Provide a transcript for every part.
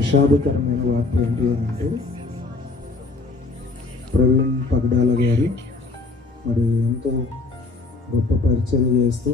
విషాదకరమైన వార్త ఏంటి అని అంటే ప్రవీణ్ పగడాల గారు మరి ఎంతో గొప్ప పరిచయం చేస్తూ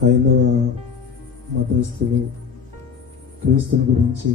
హైందవ మతస్థులు క్రీస్తుని గురించి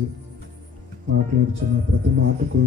మాట్లాడుచున్న ప్రతి మాటకు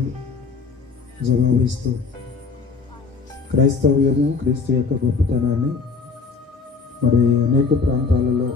జవాబిస్తూ క్రైస్తవ్యము క్రీస్తు యొక్క గొప్పతనాన్ని మరి అనేక ప్రాంతాలలో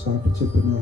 చాటి చెప్పిన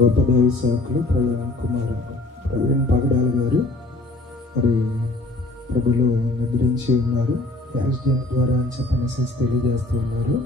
గొప్ప దైవ సేవకులు ప్రవీణ్ కుమార్ ప్రవీణ్ పగడాల గారు. మరి ప్రభులు నిద్రించి ఉన్నారు. యాక్సిడెంట్ ద్వారా అని చెప్పి మెసేజ్ తెలియజేస్తూ ఉన్నారు.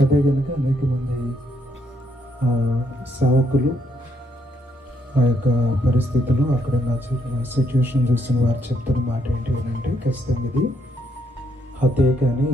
అదే కనుక అనేక మంది ఆ, సేవకులు ఆ యొక్క పరిస్థితులు అక్కడ నా సిచ్యువేషన్ చూస్తున్న వారు చెప్తున్న మాట ఏంటి అని అంటే ఖచ్చితంగా ఇది హత్య కానీ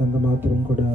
ఎంత మాత్రం కూడా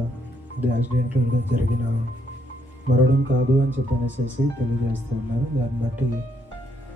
ఇది యాక్సిడెంటల్గా జరిగిన మరణం కాదు అని చెప్పనేసేసి తెలియజేస్తూ ఉన్నారు. దాన్ని బట్టి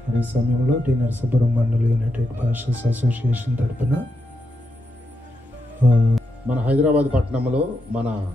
మరి సమయంలో T Narasapuram united pastors association తరఫున మన హైదరాబాద్ పట్టణంలో మన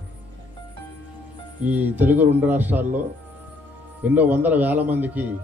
ఈ తెలుగు రెండు రాష్ట్రాల్లో ఎన్నో వందల వేల మందికి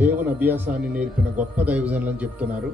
దేవుని అభ్యాసాన్ని నేర్పిన గొప్ప దైవజనులు అని చెప్తున్నారు.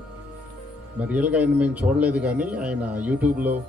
మరి రియల్గా ఆయన మేము చూడలేదు కానీ ఆయన యూట్యూబ్లో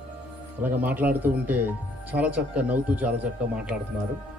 అలాగ మాట్లాడుతూ ఉంటే చాలా చక్కగా నవ్వుతూ చాలా చక్కగా మాట్లాడుతున్నారు.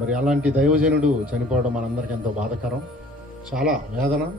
మరి అలాంటి దైవజనుడు చనిపోవడం మనందరికీ ఎంతో బాధకరం. చాలా వేదన.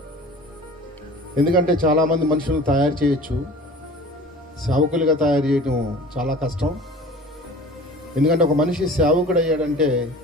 ఎందుకంటే చాలామంది మనుషులను తయారు చేయొచ్చు. సేవకులుగా తయారు చేయడం చాలా కష్టం. ఎందుకంటే ఒక మనిషి సేవకుడు అయ్యాడంటే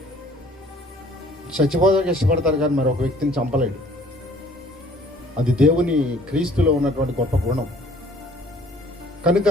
చచ్చిపోదానికి ఇష్టపడతారు కానీ మరి ఒక వ్యక్తిని చంపలేడు. అది దేవుని క్రీస్తులో ఉన్నటువంటి గొప్ప గుణం. కనుక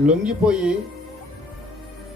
లొంగిపోయి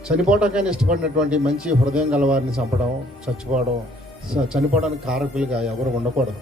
చనిపోవటానికి ఇష్టపడినటువంటి మంచి హృదయం గల వారిని చంపడం చచ్చిపోవడం చనిపోవడానికి కారకులుగా ఎవరు ఉండకూడదు.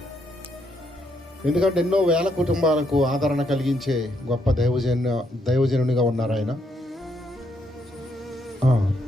ఎందుకంటే ఎన్నో వేల కుటుంబాలకు ఆదరణ కలిగించే గొప్ప దైవజన్య దైవజనునిగా ఉన్నారు ఆయన.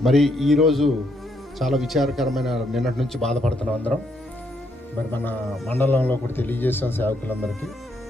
మరి ఈరోజు చాలా విచారకరమైన నిన్నటి నుంచి బాధపడుతున్నాం అందరం. మరి మన మండలంలో కూడా తెలియజేసిన సేవకులందరికీ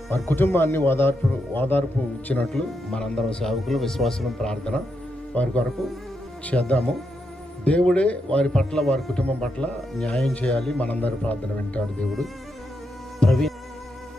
వారి కుటుంబాన్ని ఓదార్పు ఓదార్పు ఇచ్చినట్లు మనందరం సేవకులు విశ్వాసం ప్రార్థన వారి కొరకు చేద్దాము. దేవుడే వారి పట్ల వారి కుటుంబం పట్ల న్యాయం చేయాలి. మనందరి ప్రార్థన వింటాడు దేవుడు. ప్రవీణ్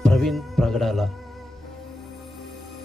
ప్రవీణ్ ప్రగడాల.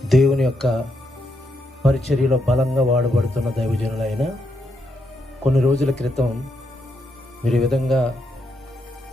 దేవుని యొక్క పరిచర్యలో బలంగా వాడబడుతున్న దైవజనులైన కొన్ని రోజుల క్రితం మీరు ఈ విధంగా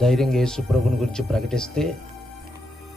ధైర్యంగా యేసు ప్రభుని గురించి ప్రకటిస్తే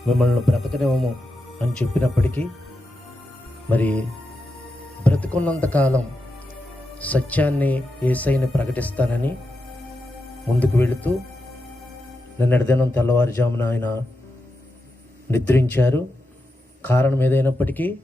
మిమ్మల్ని బ్రతకనేమో అని చెప్పినప్పటికీ మరి బ్రతికున్నంత కాలం సత్యాన్ని ఏసైని ప్రకటిస్తానని ముందుకు వెళుతూ నిన్నటి దినం తెల్లవారుజామున ఆయన నిద్రించారు. కారణం ఏదైనప్పటికీ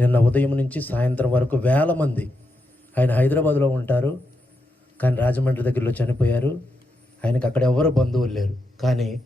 నిన్న ఉదయం నుంచి సాయంత్రం వరకు వేల మంది ఆయన హైదరాబాద్లో ఉంటారు. కానీ రాజమండ్రి దగ్గరలో చనిపోయారు. ఆయనకు అక్కడ ఎవరు బంధువులు లేరు. కానీ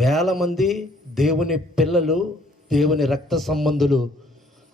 వేల మంది దేవుని పిల్లలు దేవుని రక్త సంబంధులు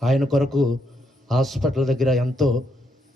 ఆయన కొరకు హాస్పిటల్ దగ్గర ఎంతో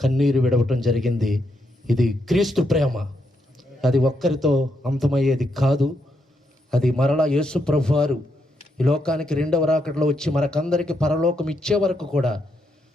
కన్నీరు విడవటం జరిగింది. ఇది క్రీస్తు ప్రేమ. అది ఒక్కరితో అంతమయ్యేది కాదు. అది మరలా యేసు ప్రభువారు ఈ లోకానికి రెండవ రాకడలో వచ్చి మనకందరికీ పరలోకం ఇచ్చే వరకు కూడా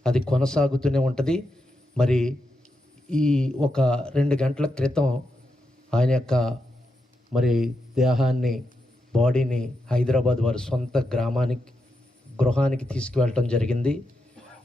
అది కొనసాగుతూనే ఉంటుంది. మరి ఈ ఒక రెండు గంటల క్రితం ఆయన యొక్క మరి దేహాన్ని బాడీని హైదరాబాద్ వారి సొంత గ్రామానికి గృహానికి తీసుకువెళ్ళటం జరిగింది.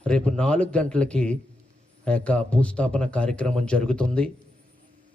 రేపు నాలుగు గంటలకి ఆ యొక్క భూస్థాపన కార్యక్రమం జరుగుతుంది.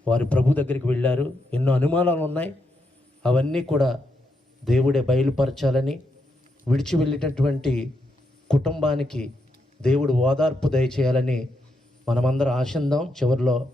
వారు ప్రభు దగ్గరికి వెళ్ళారు. ఎన్నో అనుమానాలు ఉన్నాయి. అవన్నీ కూడా దేవుడే బయలుపరచాలని విడిచి వెళ్ళేటటువంటి కుటుంబానికి దేవుడు ఓదార్పు దయచేయాలని మనమందరం ఆశిందాం. చివరిలో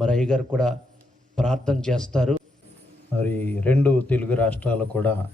మరి అయ్యగారు కూడా ప్రార్థన చేస్తారు. మరి రెండు తెలుగు రాష్ట్రాలు కూడా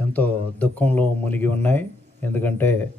ఎంతో దుఃఖంలో మునిగి ఉన్నాయి. ఎందుకంటే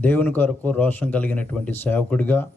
దేవుని కొరకు రోషం కలిగినటువంటి సేవకుడిగా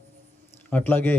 అట్లాగే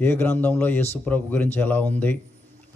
ఏ గ్రంథంలో యేసు ప్రభు గురించి ఎలా ఉంది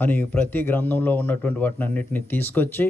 అని ప్రతి గ్రంథంలో ఉన్నటువంటి వాటిని అన్నిటిని తీసుకొచ్చి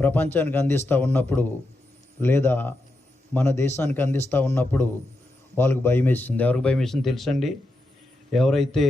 ప్రపంచానికి అందిస్తూ ఉన్నప్పుడు లేదా మన దేశానికి అందిస్తూ ఉన్నప్పుడు వాళ్ళకు భయం వేసింది. ఎవరికి భయం వేసింది తెలుసండి? ఎవరైతే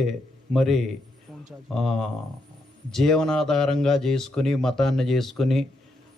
మరి జీవనాధారంగా చేసుకుని మతాన్ని చేసుకుని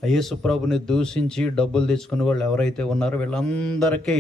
యేసుప్రభుని దూషించి డబ్బులు తెచ్చుకునే వాళ్ళు ఎవరైతే ఉన్నారో వీళ్ళందరికీ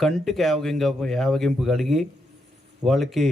కంటికి యావగింగ యావగింపు కలిగి వాళ్ళకి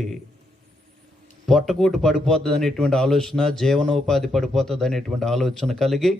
పొట్టకూటు పడిపోతుంది అనేటువంటి ఆలోచన జీవనోపాధి పడిపోతుంది అనేటువంటి ఆలోచన కలిగి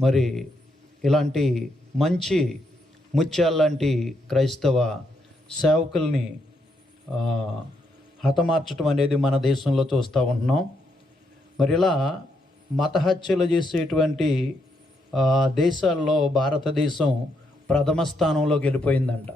మరి ఇలాంటి మంచి ముత్యాల్లాంటి క్రైస్తవ సేవకుల్ని హతమార్చడం అనేది మన దేశంలో చూస్తూ ఉంటున్నాం. మరి ఇలా మత హత్యలు చేసేటువంటి దేశాల్లో భారతదేశం ప్రథమ స్థానంలోకి వెళ్ళిపోయిందంట.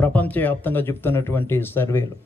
ప్రపంచవ్యాప్తంగా చెప్తున్నటువంటి సర్వేలు.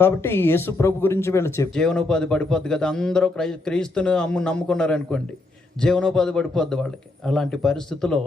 కాబట్టి యేసు ప్రభు గురించి వీళ్ళు చెప్పు జీవనోపాధి పడిపోద్ది కదా అందరూ క్రై క్రీస్తుని అమ్ము నమ్ముకున్నారనుకోండి జీవనోపాధి పడిపోద్ది వాళ్ళకి. అలాంటి పరిస్థితుల్లో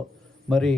మరి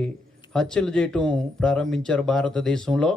హత్యలు చేయటం ప్రారంభించారు భారతదేశంలో.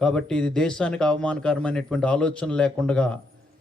కాబట్టి ఇది దేశానికి అవమానకరమైనటువంటి ఆలోచన లేకుండా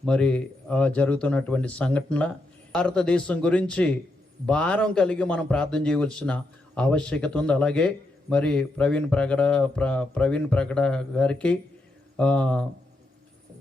మరి జరుగుతున్నటువంటి సంఘటన. భారతదేశం గురించి భారం కలిగి మనం ప్రార్థన చేయవలసిన ఆవశ్యకత ఉంది. అలాగే మరి ప్రవీణ్ ప్రగడ ప్ర ప్రవీణ్ ప్రగడ గారికి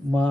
మా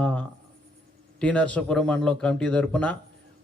టీ నరసాపురం మండలం కమిటీ తరపున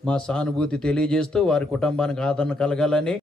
మా సానుభూతి తెలియజేస్తూ వారి కుటుంబానికి ఆదరణ కలగాలని